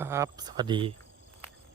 ครับ สวัสดี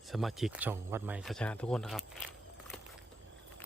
สมาชิกช่องวัดใหม่ชาชนะทุกคนนะครับ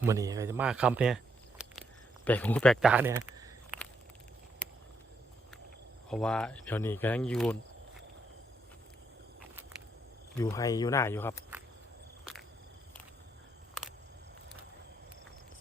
มื่อนี้ก็จะมาคำเนี่ยแปลกหูแปลกตาเนี่ยเพราะว่าเดี๋ยวนี้ก็ยังอยู่อยู่ให้อยู่หน้าอยู่ครับ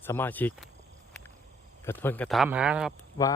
สมาชิกก็เพิ่นก็ถามหานะครับว่า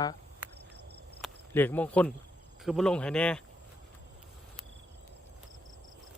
เรียกมงคลคือบ่ลงให้แน่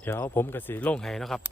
เดี๋ยวผมกับสีลงให้นะครับ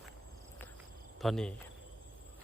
ตอนนี้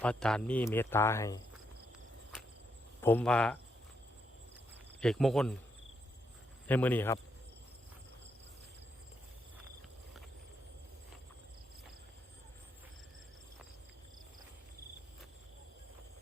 พระอาจารย์มีเมตตาให้ ผมว่า เอกมงคลในมือนี้ครับ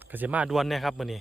กสิมาดวนเนี่ยครับมือนี้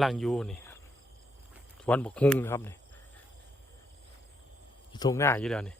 ล่างยูนี่สวนบกฮุ่งนะครับนี่อยู่งหน้าอยู่เดียวนี่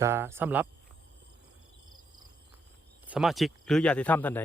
ก็สำหรับ สมาชิกหรือญาติธรรมท่านใด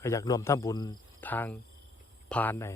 ก็อยากรวมทำบุญทางพานใน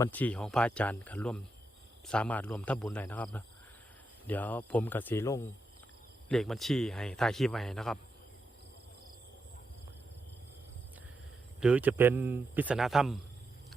บัญชีของพระอาจารย์ก็ร่วมสามารถรวมทำบุญได้นะครับนะเดี๋ยวผมกับสีลงเลขบัญชีให้ถ่ายคลิปไว้นะครับ หรือจะเป็นปริศนาธรรม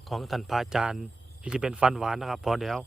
ของท่านพระอาจารย์ที่จะเป็นฟันหวานนะครับพอเดี๋ยว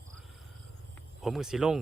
ผมกับสีลง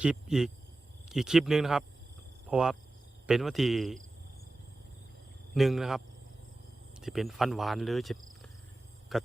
คลิปอีกอีกคลิปหนึงนะครับ เพราะว่าเป็นวันที่หนึ่งนะครับที่เป็นฟันหวานหรือจะก็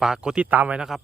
ฝากกดติดตามไว้นะครับ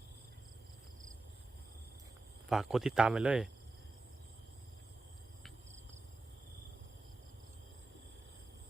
ฝากกดติดตามไว้เลย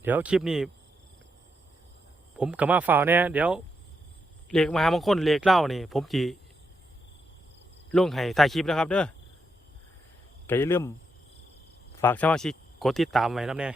เดี๋ยวคลิปนี้ ผมกับมาฝ่าวเนี่ยเดี๋ยวเลขมหามงคลเลขเล่านี่ ผมจีลงให้ถ่ายคลิปนะครับเด้อ ก็อย่าลืมฝากสมาชิกกดติดตามไว้นะแน่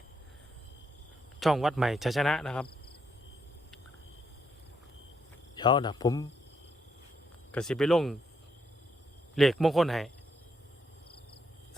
ช่องวัดใหม่ชชนะนะครับ เดี๋ยวนะผมก็สิไปลงเหลขมงคลให้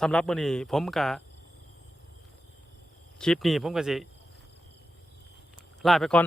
สำหรับวันนี้ผมก็คลิปนี้ผมก็สิลาไปก่อน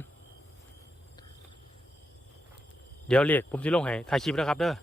เดี๋ยวเหลขผมสิลงให้ถ่ายคลิปแล้วครับเด้อ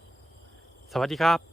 สวัสดีครับ